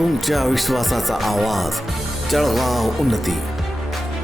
तुमच्या विश्वासाचा आवाज जळगाव उन्नती.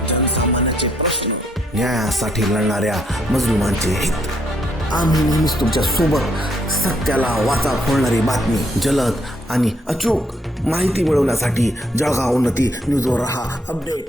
जनसामान्याचे प्रश्न न्यायासाठी लढणाऱ्या मजलुमांचे हित. आम्ही नेहमीच तुमच्यासोबत सत्याला वाचा फोडणारी बातमी जलद आणि अचूक माहिती मिळवण्यासाठी जळगाव उन्नती न्यूजवर रहा अपडेट.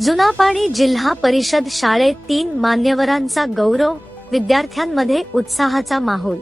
जुनापाणी जिल्हा परिषद शाळेत तीन मान्यवरांचा गौरव विद्यार्थ्यांमध्ये उत्साहाचा माहोल.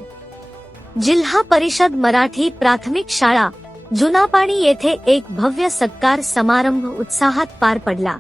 जिल्हा परिषद मराठी प्राथमिक शाळा जुनापाणी येथे एक भव्य सत्कार समारंभ उत्साहात पार पडला.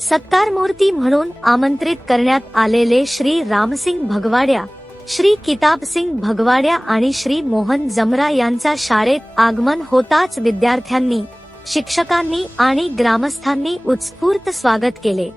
सत्कार मूर्ती म्हणून आमंत्रित करण्यात आलेले श्री रामसिंग भगवाड्या श्री किताबसिंग भगवाड्या आणि श्री मोहन जमरा यांचा शाळेत आगमन होताच विद्यार्थ्यांनी शिक्षकांनी आणि ग्रामस्थांनी उत्स्फूर्त स्वागत केले.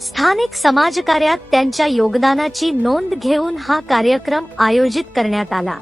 स्थानिक समाजकार्यात त्यांच्या योगदानाची नोंद घेऊन हा कार्यक्रम आयोजित करण्यात आला.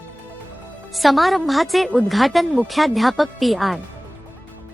समारंभाचे उद्घाटन मुख्याध्यापक पी आर.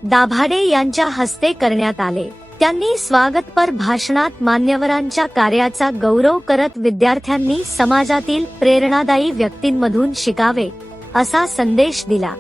दाभाडे यांच्या हस्ते करण्यात आले. त्यांनी स्वागतपर भाषणात मान्यवरांच्या कार्याचा गौरव करत विद्यार्थ्यांनी समाजातील प्रेरणादायी व्यक्तींमधून शिकावे असा संदेश दिला.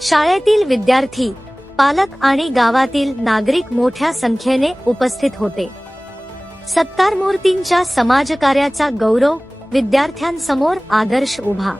शाळेतील विद्यार्थी पालक आणि गावातील नागरिक मोठ्या संख्येने उपस्थित होते. सत्कार मूर्तींच्या समाजकार्याचा गौरव विद्यार्थ्यांसमोर आदर्श उभा.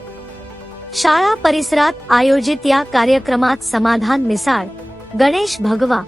शाळा परिसरात आयोजित या कार्यक्रमात समाधान मिसाळ गणेश भगवा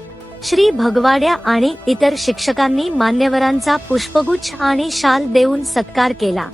श्री भगवाड्या आणि इतर शिक्षकांनी मान्यवरांचा पुष्पगुच्छ आणि शाल देऊन सत्कार केला.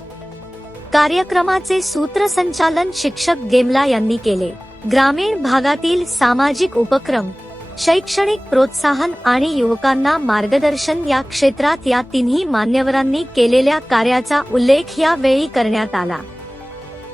कार्यक्रमाचे सूत्रसंचालन शिक्षक गेमला यांनी केले. ग्रामीण भागातील सामाजिक उपक्रम शैक्षणिक प्रोत्साहन आणि युवकांना मार्गदर्शन या क्षेत्रात या तिन्ही मान्यवरांनी केलेल्या कार्याचा उल्लेख यावेळी करण्यात आला.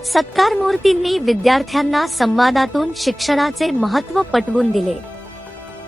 सत्कार मूर्तींनी विद्यार्थ्यांना संवादातून शिक्षणाचे महत्त्व पटवून दिले.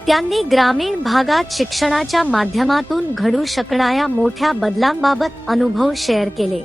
त्यांनी ग्रामीण भागात शिक्षणाच्या माध्यमातून घडू शकणाऱ्या मोठ्या बदलांबाबत अनुभव शेअर केले.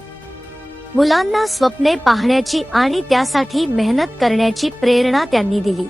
मुलांना स्वप्ने पाहण्याची आणि त्यासाठी मेहनत करण्याची प्रेरणा त्यांनी दिली.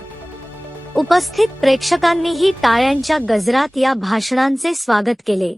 उपस्थित प्रेक्षकांनीही टाळ्यांच्या गजरात या भाषणांचे स्वागत केले.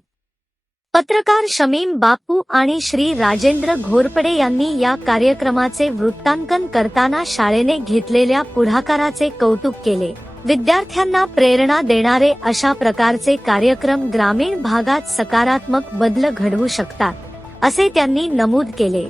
पत्रकार शमीम बापू आणि श्री राजेंद्र घोरपडे यांनी या कार्यक्रमाचे वृत्तांकन करताना शाळेने घेतलेल्या पुढाकाराचे कौतुक केले. विद्यार्थ्यांना प्रेरणा देणारे अशा प्रकारचे कार्यक्रम ग्रामीण भागात सकारात्मक बदल घडवू शकतात असे त्यांनी नमूद केले.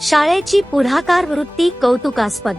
शाळेची पुढाकार वृत्ती कौतुकास्पद.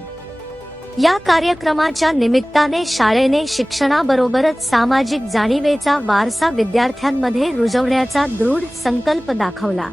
या कार्यक्रमाच्या निमित्ताने शाळेने शिक्षणाबरोबरच सामाजिक जाणीवेचा वारसा विद्यार्थ्यांमध्ये रुजवण्याचा दृढ संकल्प दाखवला.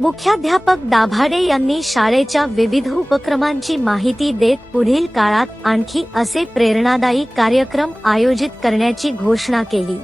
मुख्याध्यापक दाभाडे यांनी शाळेच्या विविध उपक्रमांची माहिती देत पुढील काळात आणखी असे प्रेरणादायी कार्यक्रम आयोजित करण्याची घोषणा केली.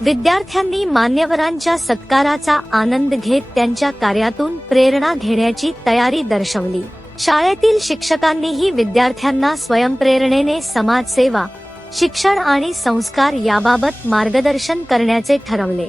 विद्यार्थ्यांनी मान्यवरांच्या सत्काराचा आनंद घेत त्यांच्या कार्यातून प्रेरणा घेण्याची तयारी दर्शवली. शाळेतील शिक्षकांनीही विद्यार्थ्यांना स्वयंप्रेरणेने समाजसेवा शिक्षण आणि संस्कार याबाबत मार्गदर्शन करण्याचे ठरवले.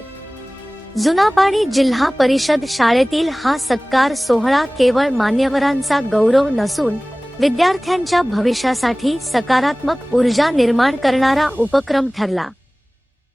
जुनापाणी जिल्हा परिषद शाळेतील हा सत्कार सोहळा केवळ मान्यवरांचा गौरव नसून विद्यार्थ्यांच्या भविष्यासाठी सकारात्मक ऊर्जा निर्माण करणारा उपक्रम ठरला.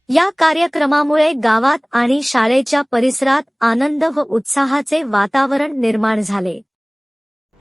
या कार्यक्रमामुळे गावात आणि शाळेच्या परिसरात आनंद व उत्साहाचे वातावरण निर्माण झाले.